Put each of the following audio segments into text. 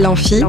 L'amphi,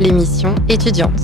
l'émission étudiante.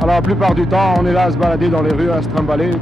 Alors la plupart du temps, on est là à se balader dans les rues, à se trimballer.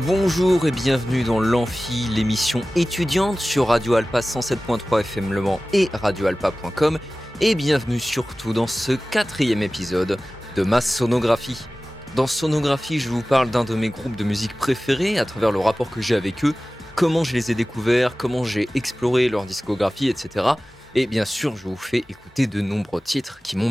Bonjour et bienvenue dans l'Amphi, l'émission étudiante sur Radio Alpa 107.3 FM Le Mans et radioalpa.com et bienvenue surtout dans ce quatrième épisode de ma sonographie. Dans Sonographie, je vous parle d'un de mes groupes de musique préférés à travers le rapport que j'ai avec eux, comment je les ai découverts, comment j'ai exploré leur discographie, etc. Et bien sûr, je vous fais écouter de nombreux titres qui m'ont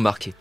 marqué.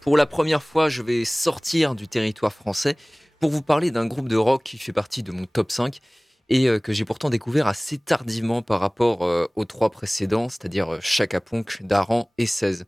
Pour la première fois, je vais sortir du territoire français pour vous parler d'un groupe de rock qui fait partie de mon top 5 et euh, que j'ai pourtant découvert assez tardivement par rapport euh, aux trois précédents, c'est-à-dire euh, Chaka Ponk, Daran et 16.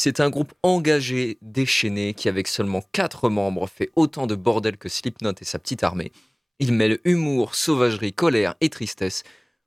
C'est un groupe engagé, déchaîné, qui avec seulement 4 membres fait autant de bordel que Slipknot et sa petite armée. Il mêle humour, sauvagerie, colère et tristesse.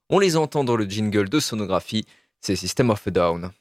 On les entend dans le jingle de sonographie, c'est System of a Down.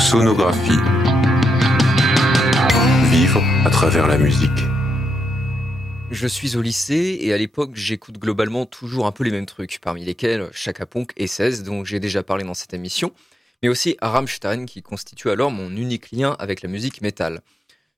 Sonographie. Vivre à travers la musique. Je suis au lycée et à l'époque j'écoute globalement toujours un peu les mêmes trucs, parmi lesquels Chaka Ponk et 16 dont j'ai déjà parlé dans cette émission, mais aussi Rammstein qui constitue alors mon unique lien avec la musique métal.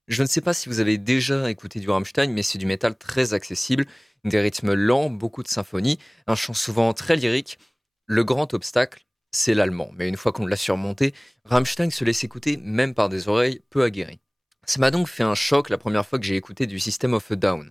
Je ne sais pas si vous avez déjà écouté du Rammstein, mais c'est du métal très accessible, des rythmes lents, beaucoup de symphonies, un chant souvent très lyrique. Le grand obstacle, c'est l'allemand, mais une fois qu'on l'a surmonté, Rammstein se laisse écouter même par des oreilles peu aguerries. Ça m'a donc fait un choc la première fois que j'ai écouté du System of a Down.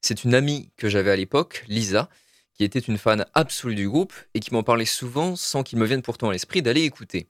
C'est une amie que j'avais à l'époque, Lisa, qui était une fan absolue du groupe et qui m'en parlait souvent sans qu'il me vienne pourtant à l'esprit d'aller écouter.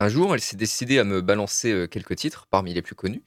Un jour, elle s'est décidée à me balancer euh, quelques titres parmi les plus connus.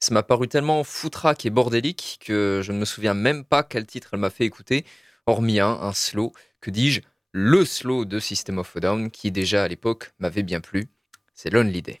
Ça m'a paru tellement foutraque et bordélique que je ne me souviens même pas quel titre elle m'a fait écouter, hormis un, un slow, que dis-je, le slow de System of a Down qui déjà à l'époque m'avait bien plu. C'est Lonely Day.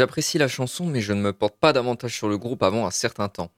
J'apprécie la chanson, mais je ne me porte pas davantage sur le groupe avant un certain temps.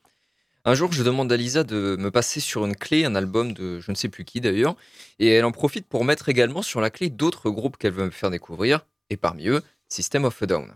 Un jour, je demande à Lisa de me passer sur une clé un album de je ne sais plus qui d'ailleurs, et elle en profite pour mettre également sur la clé d'autres groupes qu'elle veut me faire découvrir, et parmi eux, System of a Down.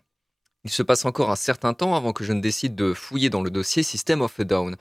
Il se passe encore un certain temps avant que je ne décide de fouiller dans le dossier System of a Down.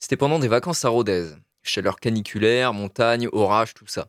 C'était pendant des vacances à Rodez, chaleur caniculaire, montagne, orage, tout ça.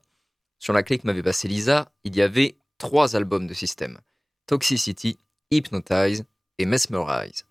Sur la clé que m'avait passée Lisa, il y avait trois albums de System Toxicity, Hypnotize et Mesmerize.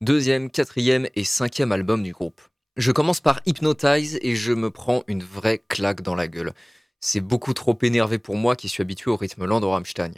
Deuxième, quatrième et cinquième album du groupe. Je commence par Hypnotize et je me prends une vraie claque dans la gueule. C'est beaucoup trop énervé pour moi qui suis habitué au rythme lent de Rammstein.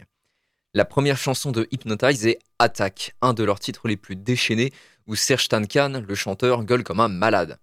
La première chanson de Hypnotize est Attack, un de leurs titres les plus déchaînés où Serge Tankan, le chanteur, gueule comme un malade.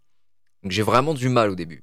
J'ai vraiment du mal au début.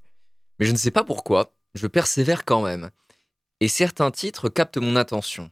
Mais je ne sais pas pourquoi, je persévère quand même. Et certains titres captent mon attention.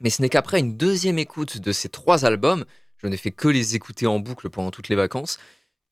Mais ce n'est qu'après une deuxième écoute de ces trois albums, je n'ai fait que les écouter en boucle pendant toutes les vacances,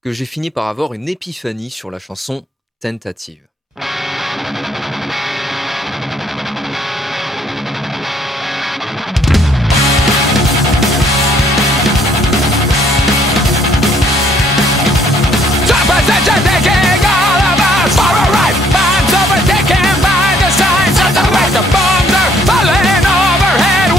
que j'ai fini par avoir une épiphanie sur la chanson Tentative.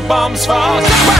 the bombs fall.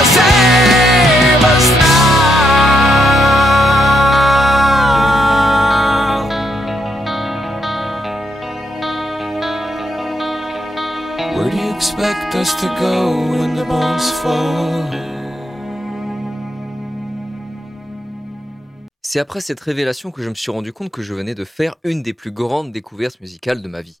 C'est après cette révélation que je me suis rendu compte que je venais de faire une des plus grandes découvertes musicales de ma vie.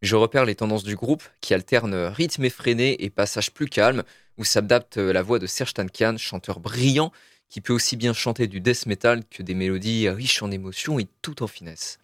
Je repère les tendances du groupe qui alternent rythme effréné et passage plus calme, où s'adapte la voix de Serge Tankian, chanteur brillant, qui peut aussi bien chanter du death metal que des mélodies riches en émotions et tout en finesse.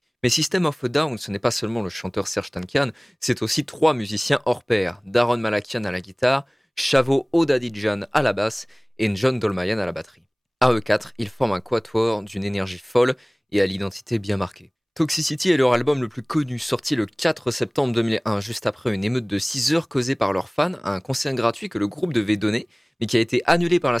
Mais System of a Down, ce n'est pas seulement le chanteur Serge Tankian, c'est aussi trois musiciens hors pair. Daron Malakian à la guitare, Chavo Odadidjan à la basse et John Dolmayan à la batterie. À eux ils forment un quatuor d'une énergie folle et à l'identité bien marquée. Toxicity est leur album le plus connu, sorti le 4 septembre 2001, juste après une émeute de 6 heures causée par leurs fans à un concert gratuit que le groupe devait donner, mais qui a été annulé par la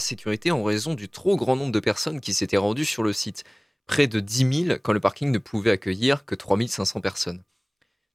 sécurité en raison du trop grand nombre de personnes qui s'étaient rendues sur le site près de 10 000 quand le parking ne pouvait accueillir que 3500 personnes.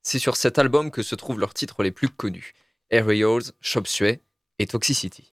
C'est sur cet album que se trouvent leurs titres les plus connus, Aerials, Chop Suey et Toxicity.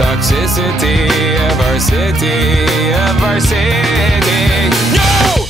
toxicity of our city, of our city. No!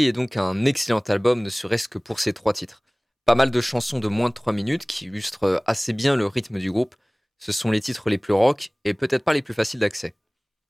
Est donc un excellent album, ne serait-ce que pour ses trois titres. Pas mal de chansons de moins de 3 minutes qui illustrent assez bien le rythme du groupe. Ce sont les titres les plus rock et peut-être pas les plus faciles d'accès.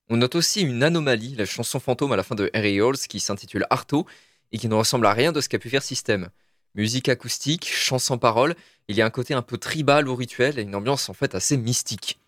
On note aussi une anomalie, la chanson fantôme à la fin de Harry Halls qui s'intitule Arto et qui ne ressemble à rien de ce qu'a pu faire System. Musique acoustique, chant sans parole, il y a un côté un peu tribal ou rituel et une ambiance en fait assez mystique.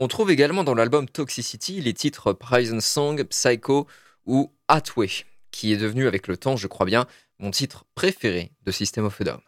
On trouve également dans l'album Toxicity les titres Prison Song, Psycho ou Atway qui est devenu avec le temps, je crois bien, mon titre préféré de System of a Down.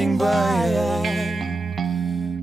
passing by.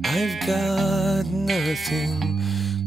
I've got nothing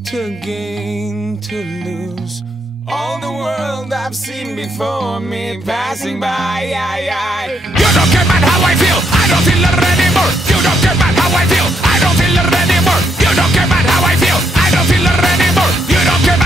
to gain, to lose. All the world I've seen before me passing by. You don't care about how I feel. I don't feel it anymore. You don't care about how I feel. I don't feel it anymore. You don't care about how I feel. I don't feel it anymore. You don't care.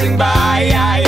passing by. I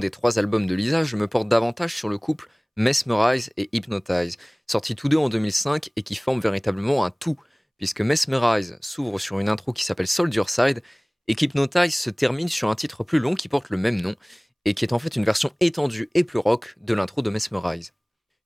des trois albums de Lisa, je me porte davantage sur le couple Mesmerize et Hypnotize, sortis tous deux en 2005 et qui forment véritablement un tout, puisque Mesmerize s'ouvre sur une intro qui s'appelle Soldier Side et Hypnotize se termine sur un titre plus long qui porte le même nom et qui est en fait une version étendue et plus rock de l'intro de Mesmerize.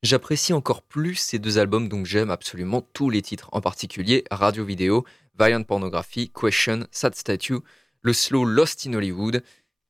J'apprécie encore plus ces deux albums, donc j'aime absolument tous les titres, en particulier Radio Vidéo, Violent Pornography, Question, Sad Statue, le slow Lost in Hollywood,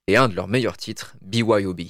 et un de leurs meilleurs titres, BYOB.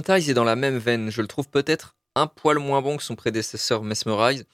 Hypnotize est dans la même veine, je le trouve peut-être un poil moins bon que son prédécesseur Mesmerize,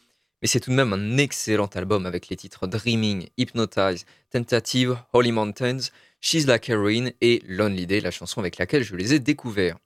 mais c'est tout de même un excellent album avec les titres Dreaming, Hypnotize, Tentative, Holy Mountains, She's Like Heroin et Lonely Day, la chanson avec laquelle je les ai découverts.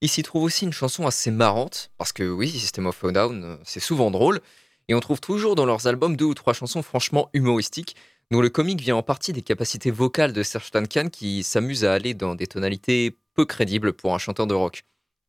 Il s'y trouve aussi une chanson assez marrante, parce que oui, System of a Down, euh, c'est souvent drôle, et on trouve toujours dans leurs albums deux ou trois chansons franchement humoristiques, dont le comique vient en partie des capacités vocales de Serge Tankian qui s'amuse à aller dans des tonalités peu crédibles pour un chanteur de rock.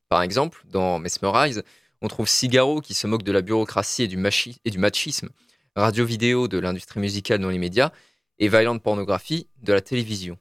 Par exemple, dans Mesmerize, on trouve Cigaro qui se moque de la bureaucratie et du, machisme, radio-vidéo de l'industrie musicale dans les médias, et Violent Pornography de la télévision.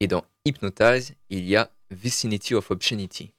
Et dans Hypnotize, il y a Vicinity of Obscenity.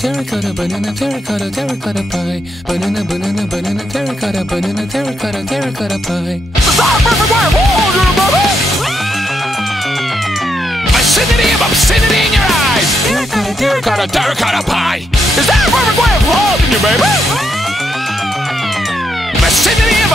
Terracotta, banana, terracotta, terracotta pie. Banana, banana, banana, terracotta, banana, terracotta, terracotta pie. Vicinity of obscenity in your eyes. Terracotta, terracotta, terracotta pie. Is that a perfect way of holding you, baby?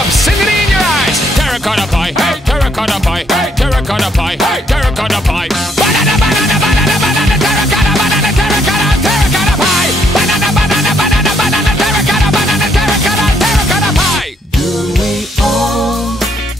Vicinity of obscenity in your eyes. Terracotta pie. Hey, terracotta pie. Hey, terracotta pie. Hey, terracotta pie. Banana, banana, banana, banana, terracotta, banana, terracotta, terracotta pie. Banana, banana, banana, banana, terracotta, banana, terracotta, terracotta pie. Do we all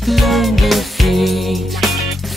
learn defeat?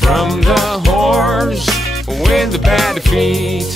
From the horse with the bad feet,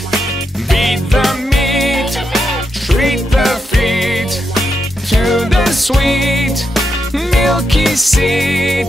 beat the meat, treat the feet to the sweet deceit.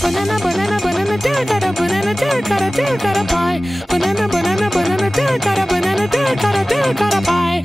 Banana, banana, banana, dear got a banana, dear got a dear got a pie. Banana, banana, banana, dear got a banana, dear got a dear got a pie.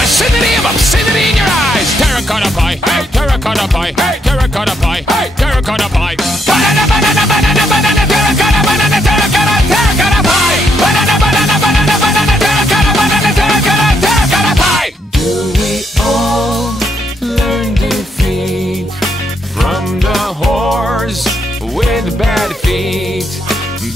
Vicinity of obscenity in your eyes. Terracotta pie, hey, terracotta pie, hey, terracotta pie, hey, terracotta pie.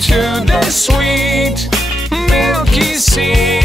To the sweet milky seed.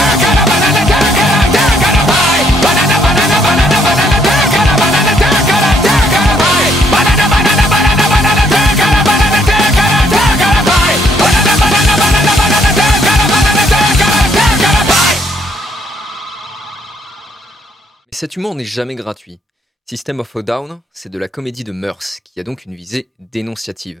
Cet humour n'est jamais gratuit. System of a Down, c'est de la comédie de mœurs, qui a donc une visée dénonciative.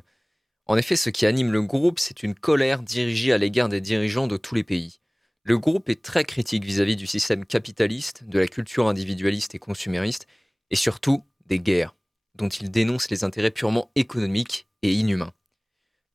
En effet, ce qui anime le groupe, c'est une colère dirigée à l'égard des dirigeants de tous les pays. Le groupe est très critique vis-à-vis du système capitaliste, de la culture individualiste et consumériste, et surtout des guerres, dont il dénonce les intérêts purement économiques et inhumains.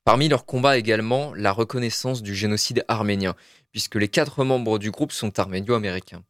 Parmi leurs combats également, la reconnaissance du génocide arménien, puisque les quatre membres du groupe sont arménio-américains.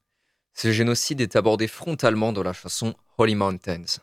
Ce génocide est abordé frontalement dans la chanson Holy Mountains.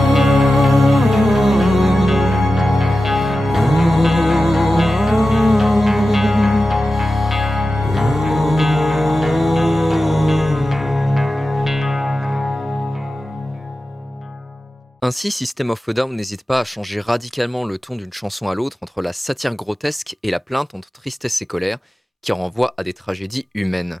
System of a Down n'hésite pas à changer radicalement le ton d'une chanson à l'autre entre la satire grotesque et la plainte entre tristesse et colère, qui renvoie à des tragédies humaines.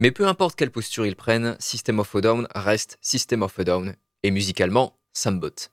Mais peu importe quelle posture ils prennent, System of a Down reste System of a Down, et musicalement, ça me botte.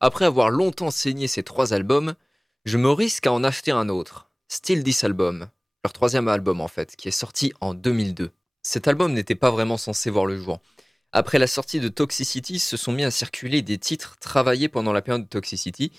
Après avoir longtemps saigné ces trois albums, je me risque à en acheter un autre, Still This Album, leur troisième album en fait, qui est sorti en 2002. Cet album n'était pas vraiment censé voir le jour. Après la sortie de Toxicity, se sont mis à circuler des titres travaillés pendant la période de Toxicity,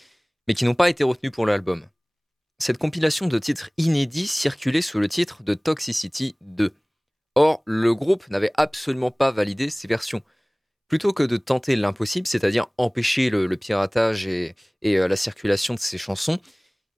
mais qui n'ont pas été retenus pour l'album. Cette compilation de titres inédits circulait sous le titre de Toxicity 2. Or, le groupe n'avait absolument pas validé ces versions. Plutôt que de tenter l'impossible, c'est-à-dire empêcher le, piratage et, et, euh, la circulation de ces chansons,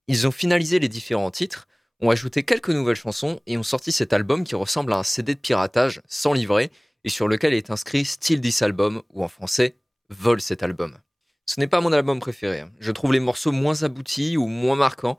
ils ont finalisé les différents titres, ont ajouté quelques nouvelles chansons et ont sorti cet album qui ressemble à un CD de piratage sans livret et sur lequel est inscrit Still This Album ou en français Vole cet album. Ce n'est pas mon album préféré. hein. Je trouve les morceaux moins aboutis ou moins marquants,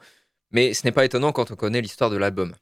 mais ce n'est pas étonnant quand on connaît l'histoire de l'album.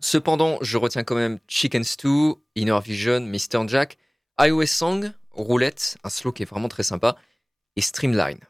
Cependant, je retiens quand même Chicken Stew, Inner Vision, Mr. Jack, iOS Song, Roulette, un slow qui est vraiment très sympa, et Streamline.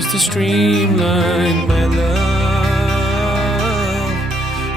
Cross the streamline. My love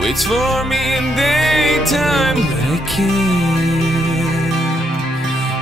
waits for me in daytime, but I can't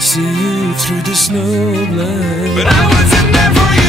see you through the snow blind. But I wasn't never you.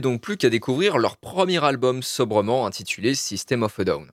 Donc plus qu'à découvrir leur premier album sobrement intitulé System of a Down.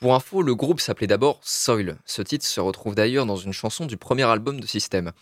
Pour info, le groupe s'appelait d'abord Soil. Ce titre se retrouve d'ailleurs dans une chanson du premier album de System.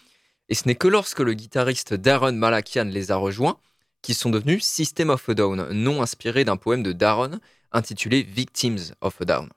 Et ce n'est que lorsque le guitariste Darren Malakian les a rejoints qu'ils sont devenus System of a Down, nom inspiré d'un poème de Darren intitulé Victims of a Down.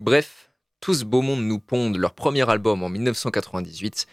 Bref, tout ce beau monde nous pondent leur premier album en 1998,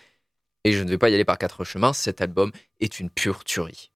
et je ne vais pas y aller par quatre chemins, cet album est une pure tuerie.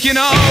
thinking of.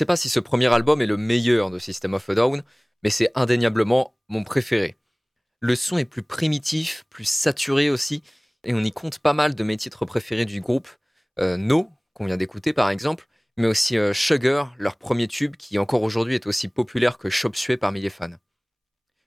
Sais pas si ce premier album est le meilleur de System of a Down, mais c'est indéniablement mon préféré. Le son est plus primitif, plus saturé aussi, et on y compte pas mal de mes titres préférés du groupe. Euh, no, qu'on vient d'écouter par exemple, mais aussi euh, Sugar, leur premier tube, qui encore aujourd'hui est aussi populaire que Chop Suey parmi les fans.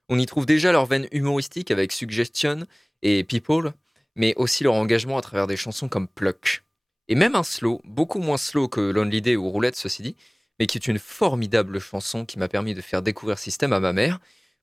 On y trouve déjà leur veine humoristique avec Suggestion et People, mais aussi leur engagement à travers des chansons comme Pluck. Et même un slow, beaucoup moins slow que Lonely Day ou Roulette, ceci dit, mais qui est une formidable chanson qui m'a permis de faire découvrir System à ma mère,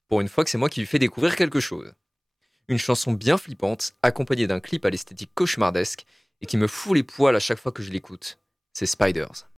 pour une fois que c'est moi qui lui fais découvrir quelque chose. Une chanson bien flippante, accompagnée d'un clip à l'esthétique cauchemardesque, et qui me fout les poils à chaque fois que je l'écoute. C'est Spiders.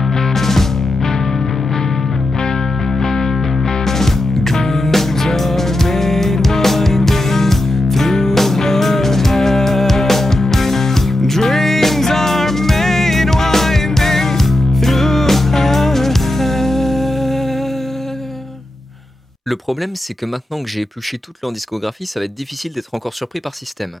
C'est que maintenant que j'ai épluché toute leur discographie, ça va être difficile d'être encore surpris par System.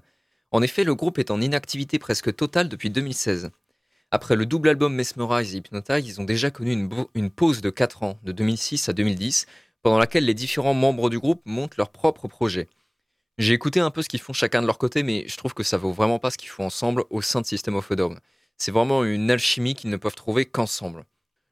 En effet, le groupe est en inactivité presque totale depuis 2016. Après le double album Mesmerize et Hypnotize, ils ont déjà connu une, pause de 4 ans, de 2006 à 2010, pendant laquelle les différents membres du groupe montent leurs propres projets. J'ai écouté un peu ce qu'ils font chacun de leur côté, mais je trouve que ça vaut vraiment pas ce qu'ils font ensemble au sein de System of a Down. C'est vraiment une alchimie qu'ils ne peuvent trouver qu'ensemble.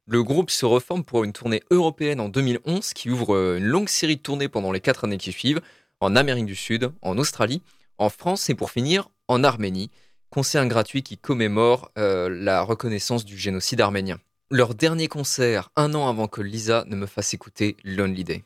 Le groupe se reforme pour une tournée européenne en 2011 qui ouvre euh, une longue série de tournées pendant les 4 années qui suivent, en Amérique du Sud, en Australie, en France et pour finir en Arménie, concert gratuit qui commémore euh, la reconnaissance du génocide arménien. Leur dernier concert, un an avant que Lisa ne me fasse écouter Lonely Day.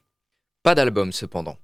Pas d'album cependant.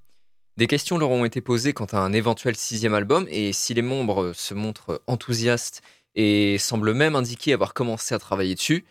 Des questions leur ont été posées quant à un éventuel sixième album et si les membres se montrent enthousiastes et semblent même indiquer avoir commencé à travailler dessus,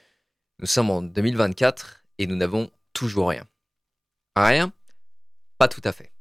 nous sommes en 2024 et nous n'avons toujours rien. Rien? Pas tout à fait.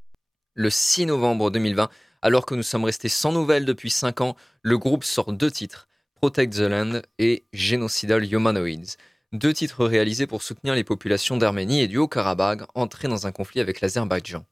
Le 6 novembre 2020, alors que nous sommes restés sans nouvelles depuis 5 ans, le groupe sort deux titres, Protect the Land et Genocidal Humanoids. Deux titres réalisés pour soutenir les populations d'Arménie et du Haut-Karabagh entrées dans un conflit avec l'Azerbaïdjan.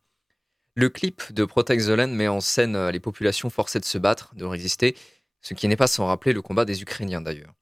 Le clip de Protect the Land met en scène euh, les populations forcées de se battre, de résister, ce qui n'est pas sans rappeler le combat des Ukrainiens d'ailleurs.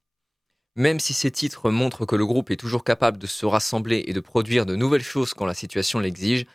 Même si ces titres montrent que le groupe est toujours capable de se rassembler et de produire de nouvelles choses quand la situation l'exige,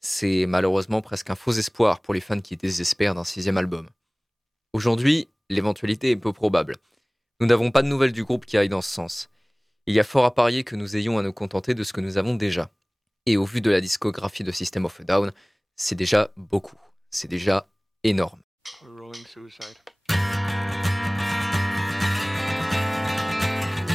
c'est malheureusement presque un faux espoir pour les fans qui désespèrent d'un sixième album. Aujourd'hui, l'éventualité est peu probable. Nous n'avons pas de nouvelles du groupe qui aillent dans ce sens. Il y a fort à parier que nous ayons à nous contenter de ce que nous avons déjà. Et au vu de la discographie de System of a Down, c'est déjà beaucoup. C'est déjà énorme.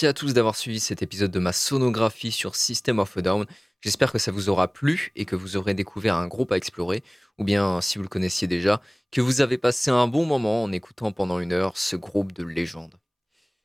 Merci à tous d'avoir suivi cet épisode de ma sonographie sur System of a Down. J'espère que ça vous aura plu et que vous aurez découvert un groupe à explorer, ou bien, si vous le connaissiez déjà, que vous avez passé un bon moment en écoutant pendant une heure ce groupe de légende.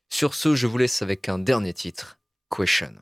Sur ce, je vous laisse avec un dernier titre, Question.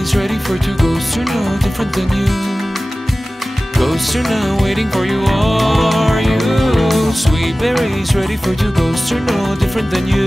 Berries ready for two ghosts are no different than you. Ghosts are now waiting for you, are you? Sweet berries ready for two ghosts are no different than you.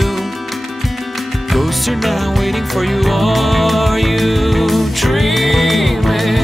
Ghosts are now waiting for you, are you? Dreaming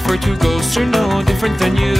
for two ghosts are no different than you.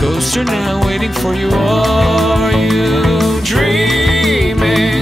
Ghosts are now waiting for you, are you? Dreaming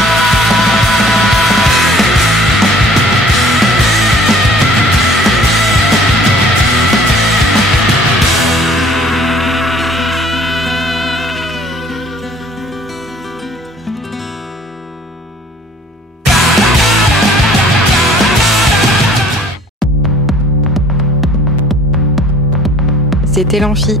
C'était l'Amphi,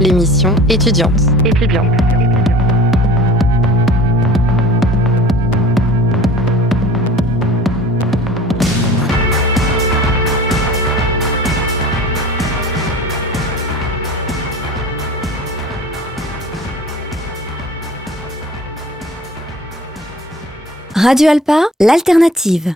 l'émission étudiante. Étudiante. Radio Alpa, l'alternative.